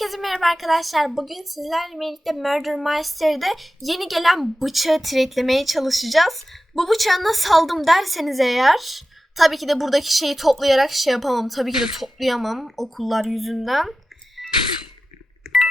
Herkese merhaba arkadaşlar. Bugün sizlerle birlikte Murder Mystery'de yeni gelen bıçağı trade'lemeye çalışacağız. Bu bıçağı nasıl aldım derseniz eğer tabii ki de buradaki şeyi toplayarak şey yapamam. Tabii ki de toplayamam okullar yüzünden.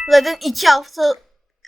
Zaten iki hafta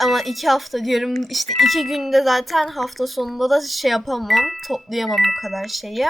ama iki hafta diyorum işte iki günde zaten hafta sonunda da şey yapamam. Toplayamam bu kadar şeyi.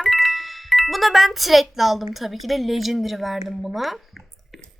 Buna ben trade'le aldım tabii ki de. Legendary verdim buna.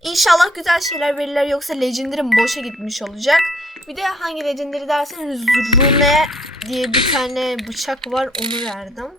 İnşallah güzel şeyler verirler yoksa Legendary'm boşa gitmiş olacak. Bir de hangi Legendary derseniz Rune diye bir tane bıçak var onu verdim.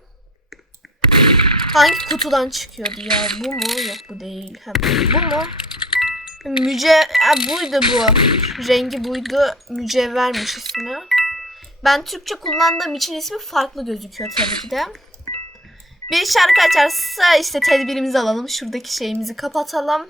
Hangi kutudan çıkıyordu ya? Bu mu? Yok bu değil. Ha, bu mu? Müce... Ha, buydu bu. Rengi buydu. Mücevvermiş ismi. Ben Türkçe kullandığım için ismi farklı gözüküyor tabii ki de. Bir şarkı açarsa işte tedbirimizi alalım. Şuradaki şeyimizi kapatalım.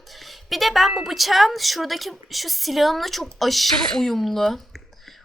Bir de ben bu bıçağın şuradaki şu silahımla çok aşırı uyumlu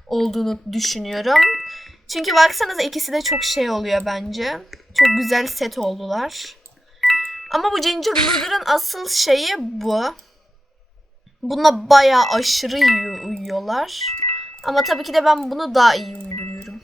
olduğunu düşünüyorum. Çünkü baksanıza ikisi de çok şey oluyor bence. Çok güzel set oldular. Ama bu Ginger Luger'ın asıl şeyi bu. Bununla bayağı aşırı iyi uyuyorlar. Ama tabii ki de ben bunu daha iyi uyduruyorum.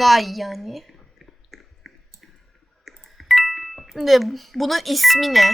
Daha iyi yani. Şimdi bunun ismi ne?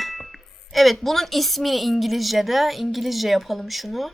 Evet bunun ismini İngilizce'de. İngilizce yapalım şunu.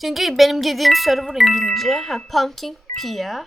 Çünkü benim girdiğim server İngilizce. Ha, Pumpkin Pia.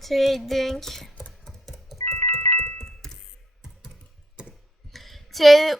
Trading. Trade...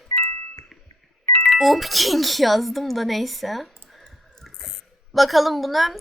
Pumpkin yazdım da neyse. Bakalım buna.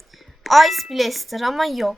Ice Blaster ama yok.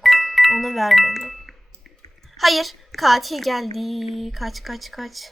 Onu vermedi. Hayır. Katil geldi. Kaç kaç kaç.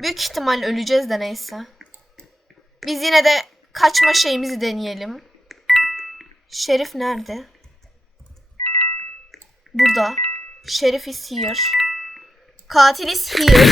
Büyük ihtimal öleceğiz de neyse. Biz yine de kaçma şeyimizi deneyelim. Şerif nerede? Burada. Şerif is here. Katil is here.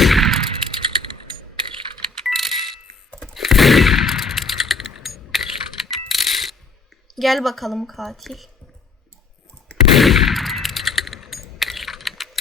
Gel bakalım katil.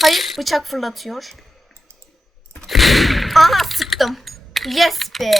Hayır bıçak fırlatıyor. Aha sıktım. Yes be.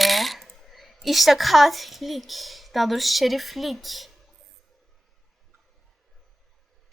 İşte katillik. Daha doğrusu şeriflik.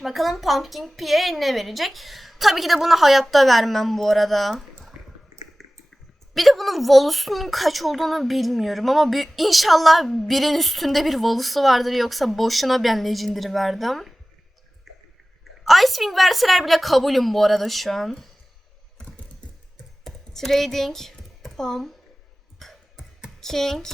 Bakalım Pumpkin Pie ne verecek? Tabii ki de bunu hayatta vermem bu arada. Bir de bunun volusunun kaç olduğunu bilmiyorum ama bir, inşallah birin üstünde bir volusu vardır yoksa boşuna ben Legendary verdim. Icewing verseler bile kabulüm bu arada şu an. Trading Pump King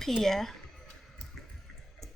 Pie.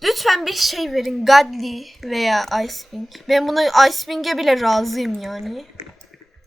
Lütfen bir şey verin. Godly veya Icewing. Ben buna Icewing'e bile razıyım yani.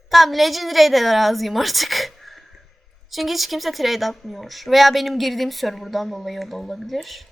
Tamam Legendary'e de razıyım artık. Çünkü hiç kimse trade atmıyor. Veya benim girdiğim serverdan dolayı o da olabilir.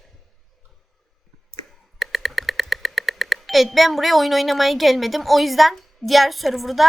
Evet ben buraya oyun oynamaya gelmedim. O yüzden diğer serverda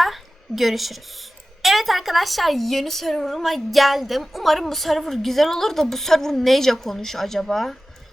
görüşürüz. Evet arkadaşlar yeni serverıma geldim. Umarım bu server güzel olur da bu server neyce konuş acaba?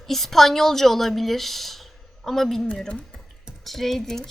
İspanyolca olabilir. Ama bilmiyorum. Trading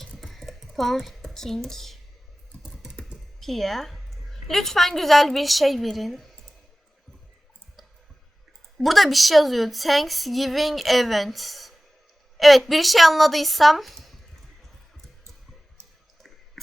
Pumpkin Pia. Lütfen güzel bir şey verin. Burada bir şey yazıyor. Thanksgiving Event. Evet bir şey anladıysam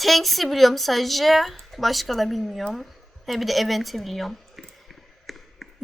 Thanks'i biliyorum sadece. Başka da bilmiyorum. He bir de event'i biliyorum.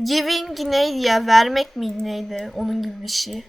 Giving neydi ya? Vermek miydi neydi? Onun gibi bir şey.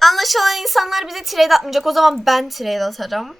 Anlaşılan insanlar bize trade atmayacak. O zaman ben trade atarım.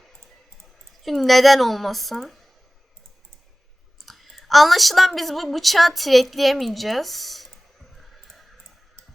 Çünkü neden olmasın? Anlaşılan biz bu bıçağı tradeleyemeyeceğiz.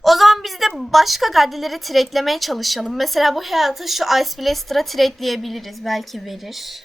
O zaman biz de başka gaddeleri trade'lemeye çalışalım. Mesela bu hayatı şu Ice Blaster'a trade'leyebiliriz. Belki verir.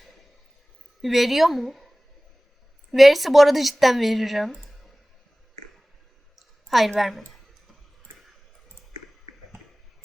Veriyor mu? Verirse bu arada cidden veririm. Hayır vermedi.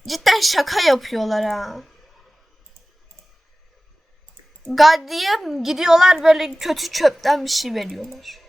Cidden şaka yapıyorlar ha. Gaddi'ye gidiyorlar böyle kötü çöpten bir şey veriyorlar.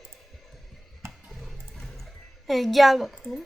He, gel bakalım.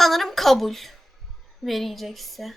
Sanırım kabul verecekse.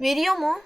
Veriyor mu?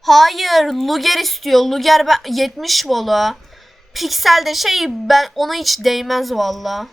Hayır, Luger istiyor. Luger ben 70 volu. Pixel de şey ben ona hiç değmez valla.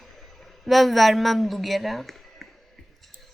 Ben vermem Luger'e.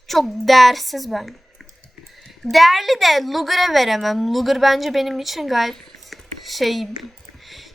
Çok değersiz ben. Değerli de Luger'e veremem. Luger bence benim için gayet şey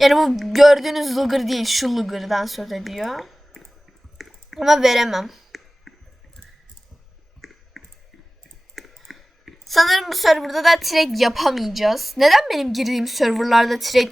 yani bu gördüğünüz Luger değil şu Luger'dan söz ediyor. Ama veremem. Sanırım bu serverda da trade yapamayacağız. Neden benim girdiğim serverlarda trade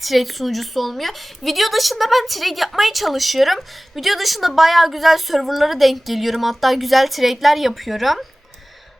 trade sunucusu olmuyor? Video dışında ben trade yapmaya çalışıyorum. Video dışında bayağı güzel serverlara denk geliyorum. Hatta güzel trade'ler yapıyorum.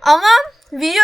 Ama video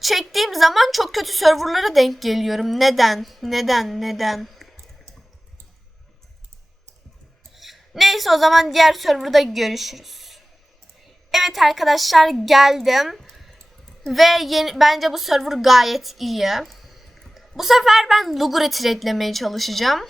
çektiğim zaman çok kötü serverlara denk geliyorum. Neden? Neden? Neden? Neyse o zaman diğer serverda görüşürüz. Evet arkadaşlar geldim. Ve yeni, bence bu server gayet iyi. Bu sefer ben Luger'ı trade'lemeye çalışacağım.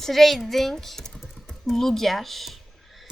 Trading Luger.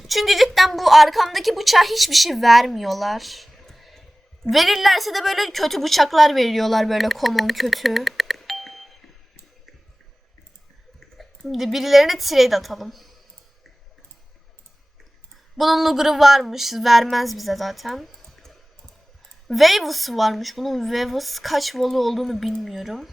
Çünkü cidden bu arkamdaki bıçağa hiçbir şey vermiyorlar. Verirlerse de böyle kötü bıçaklar veriyorlar böyle common kötü. Şimdi birilerine trade atalım. Bunun Luger'ı varmış. Vermez bize zaten. Waves varmış. Bunun Waves kaç volu olduğunu bilmiyorum.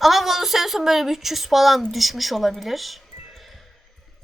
Ama volu en son böyle bir 300 falan düşmüş olabilir.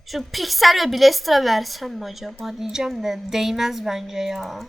Şu Pixel ve Blaster'a versem mi acaba diyeceğim de değmez bence ya.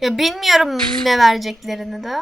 Ya bilmiyorum ne vereceklerini de.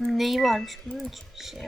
Neyi varmış bunun şey.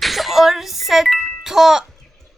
Şu Orseto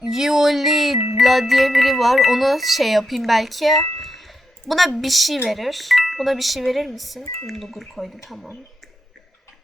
Yulila diye biri var. Onu şey yapayım belki. Buna bir şey verir. Buna bir şey verir misin? Lugur koydu tamam.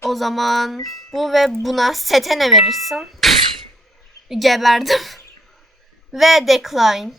O zaman bu ve buna sete ne verirsin? Geberdim. ve decline.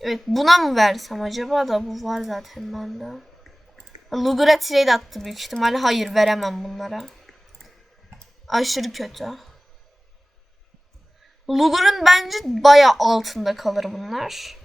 Evet buna mı versem acaba da bu var zaten bende. Luger'a trade attı büyük ihtimalle. Hayır veremem bunlara. Aşırı kötü. Luger'ın bence baya altında kalır bunlar.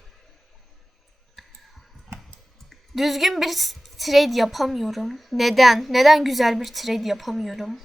Düzgün bir trade yapamıyorum. Neden? Neden güzel bir trade yapamıyorum?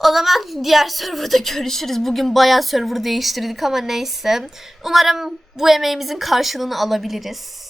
O zaman diğer serverda görüşürüz. Bugün bayağı server değiştirdik ama neyse. Umarım bu emeğimizin karşılığını alabiliriz.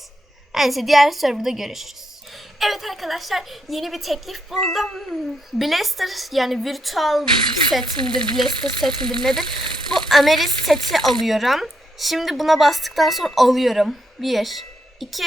Neyse diğer serverda görüşürüz. Evet arkadaşlar yeni bir teklif buldum. Blaster yani virtual set midir, Blaster set midir nedir? Bu Ameris seti alıyorum. Şimdi buna bastıktan sonra alıyorum. 1, 2,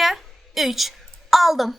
3. Aldım.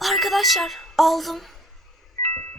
Arkadaşlar aldım.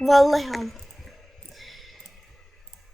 Vallahi aldım.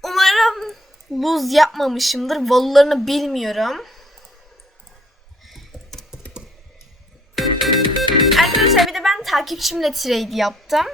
Umarım buz yapmamışımdır. Valularını bilmiyorum. Arkadaşlar bir de ben takipçimle trade yaptım.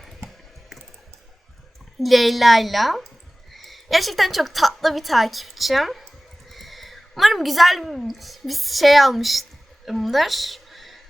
Leyla'yla. Gerçekten çok tatlı bir takipçim. Umarım güzel bir şey almışımdır.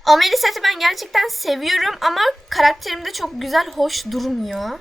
Ameli ben gerçekten seviyorum ama karakterimde çok güzel, hoş durmuyor.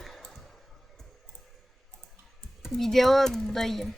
Videodayım.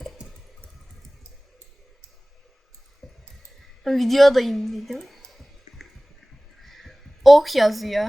Videodayım dedim. Ok yazıyor.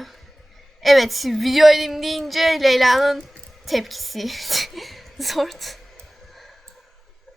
Evet, video elim deyince Leyla'nın tepkisi. Zort.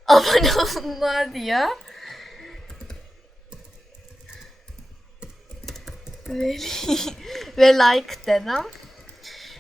Abone olunlar diyor. Ve, ve like dedim.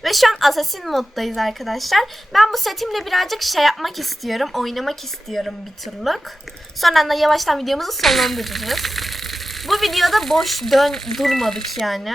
Ve şu an Assassin moddayız arkadaşlar. Ben bu setimle birazcık şey yapmak istiyorum. Oynamak istiyorum bir turluk. Sonra da yavaştan videomuzu sonlandırırız. Bu videoda boş dön durmadık yani.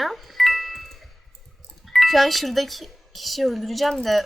Şu an şuradaki kişiyi öldüreceğim de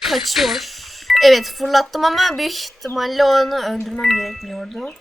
kaçıyor. Evet fırlattım ama büyük ihtimalle onu öldürmem gerekmiyordu.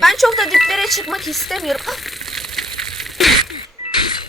Ben çok da diplere çıkmak istemiyorum. Ah!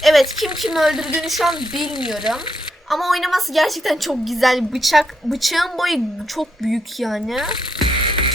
Evet kim kimi öldürdüğünü şu an bilmiyorum. Ama oynaması gerçekten çok güzel. Bıçak bıçağın boyu çok büyük yani.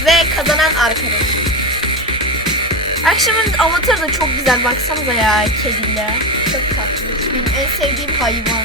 Ve kazanan arkadaşım. Akşamın avatarı da çok güzel baksanıza ya kediyle. Çok tatlı. Benim en sevdiğim hayvan.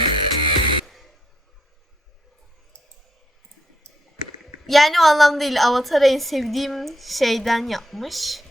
Yani o anlamda değil. Avatar'ı en sevdiğim şeyden yapmış.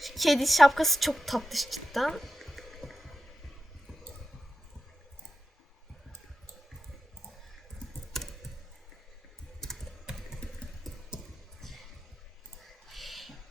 Şu kedi şapkası çok tatlış cidden.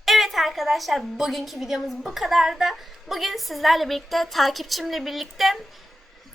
Evet arkadaşlar bugünkü videomuz bu kadardı. Bugün sizlerle birlikte takipçimle birlikte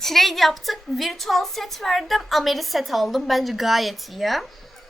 trade yaptık. Virtual set verdim. Ameri set aldım. Bence gayet iyi.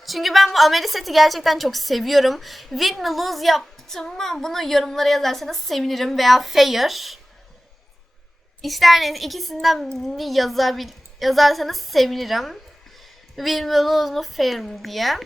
Çünkü ben bu Ameri seti gerçekten çok seviyorum. Win mi lose yaptım mı bunu yorumlara yazarsanız sevinirim. Veya fair. İsterseniz ikisinden birini yazabil yazarsanız sevinirim. Win mi lose mu fair mi diye.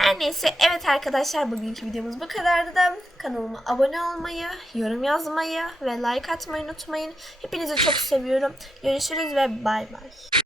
Her neyse evet arkadaşlar bugünkü videomuz bu kadardı da kanalıma abone olmayı, yorum yazmayı ve like atmayı unutmayın. Hepinizi çok seviyorum. Görüşürüz ve bay bay.